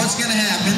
going to happen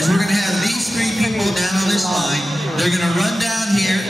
is we're going to have these three people down on this line. They're going to run down here.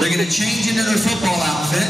They're going to change into their football outfit.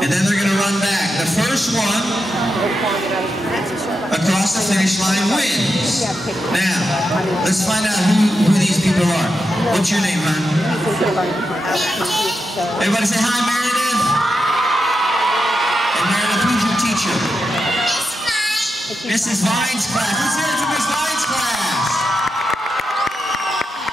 And then they're going to run back. The first one across the finish line wins. Now, let's find out who, who these people are. What's your name, hon? Everybody say hi, Meredith. And Meredith, who's your teacher? Mrs. Vine's class. Let's hear it for Miss Vine's class.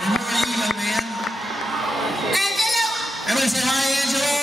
And who are you, young man? Everybody say hi, Angelo.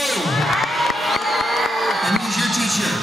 And who's your teacher?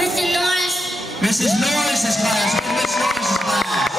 Mrs. Norris. Mrs. Norris's class. Who's Miss Norris's class?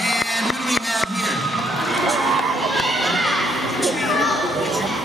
And who do we have here?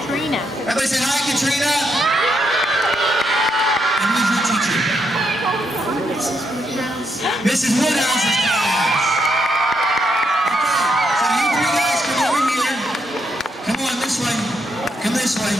Trina. Everybody say hi, Katrina. Mrs. Woodhouse's class. Okay, so you three guys come over here. Come on this way. Come this way.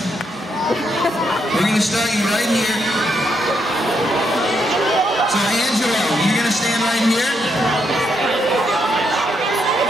We're going to start you right here. So Angelo, you're going to stand right here.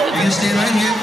You're going to stand right here.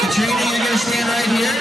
Katrina, you're going to stand right here.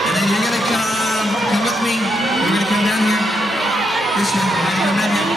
And then you're going to come, come with me. You're going to come down here. This way. You're going to come down here.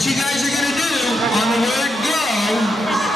What you guys are going to do on the word go,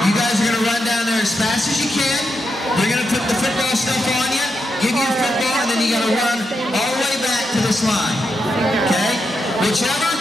you guys are going to run down there as fast as you can. They're going to put the football stuff on you, give you your football, and then you got to run all the way back to this line. Okay? Whichever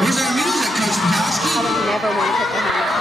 Where's our music, Coach Mikowski? Never want to put the hand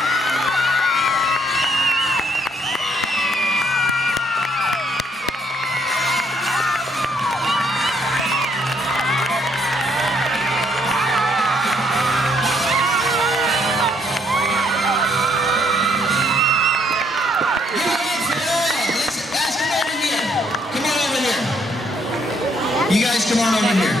on here.